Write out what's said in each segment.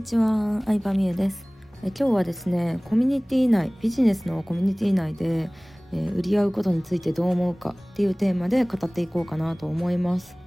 にちは、相葉美優ですえ。今日はですね、コミュニティ内、ビジネスのコミュニティ内で、えー、売り合うことについてどう思うかっていうテーマで語っていこうかなと思います。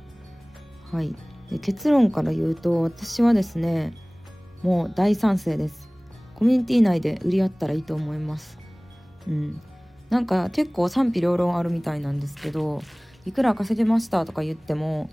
はい。で結論から言うと、私はですね、もう大賛成です。コミュニティ内で売り合ったらいいと思います。うん。なんか結構賛否両論あるみたいなんですけど、いくら稼げましたとか言っても、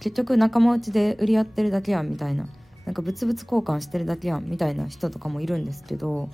結局仲間内で売り合ってるだけやんみたいななんか物々交換してるだけやんみたいな人とかもいるんですけど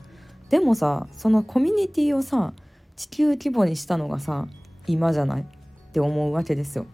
でもさそのコミュニティをさ地球規模にしたのがさ今じゃない？って思うわけですよ。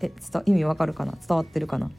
え伝意味わかるかな？伝わってるかな？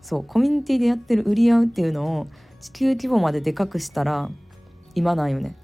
そうコミュニティでやってる売り合うっていうのを地球規模まででかくしたら今なんよね。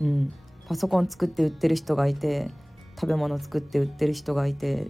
うん、パソコン作って売ってる人がいて食べ物作って売ってる人がいて。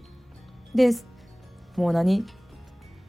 でもう何？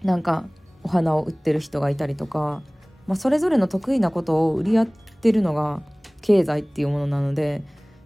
なんかお花を売ってる人がいたりとか、まあ、それぞれの得意なことを売り合ってるのが経済っていうものなので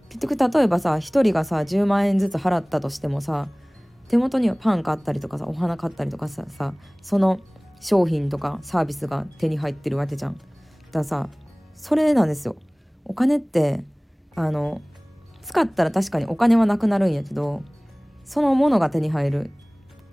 結局例えばさ1人がさ10万円ずつ払ったとしてもさ手元にはパン買ったりとかさお花買ったりとかささその商品とかサービスが手に入ってるわけじゃん。だからさそれなんですよ。お金ってあの使ったら確かにお金はなくなるんやけどそのものが手に入る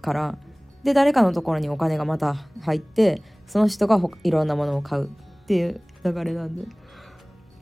からで誰かのところにお金がまた入ってその人がいろんなものを買うっていう流れなんで。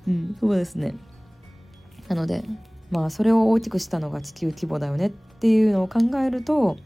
うんそうですね。なのでまあそれを大きくしたのが地球規模だよねっていうのを考えると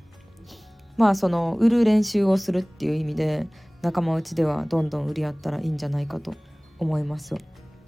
まあその売る練習をするっていう意味で仲間内ではどんどん売り合ったらいいんじゃないかと思いますよ。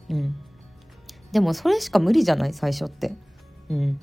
うん、でもそれしか無理じゃない？最初って。うん、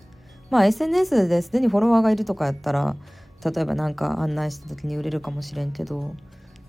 まあ SNS ですでにフォロワーがいるとかやったら例えば何か案内した時に売れるかもしれんけど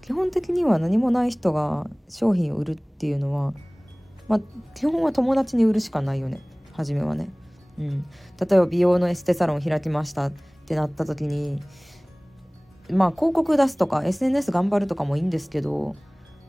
基本的には何もない人が商品を売るっていうのはまあ基本は友達に売るしかないよね。初めはね。うん、例えば美容のエステサロン開きましたってなった時にまあ広告出すとか SNS 頑張るとかもいいんですけど、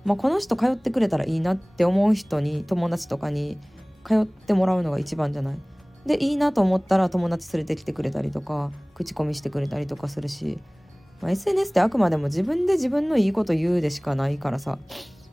まあ、この人通ってくれたらいいなって思う人に友達とかに通ってもらうのが一番じゃない？でいいなと思ったら友達連れてきてくれたりとか口コミしてくれたりとかするし、まあ、SNS ってあくまでも自分で自分のいいこと言うでしかないからさ、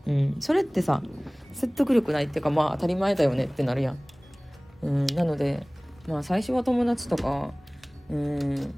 うん、それってさ説得力ないっていうかまあ当たり前だよねってなるやん。うん、なのでまあ最初は友達とかうん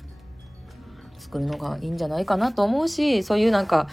作るのがいいんじゃないかなと思うしそういうなんか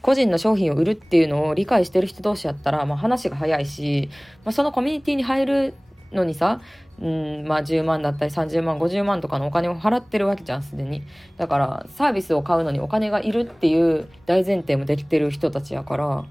個人の商品を売るっていうのを理解してる人同士やったら、まあ、話が早いし、まあ、そのコミュニティに入るのにさうんまあ10万だったり30万50万とかのお金を払ってるわけじゃんすでに。だからサービスを買うのにお金がいるっていう大前提もできてる人たちやから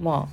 ま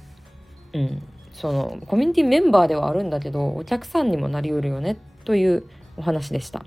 あうんそのコミュニティメンバーではあるんだけどお客さんにもなりうるよねというお話でした。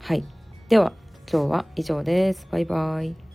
はい。では今日は以上です。バイバイ。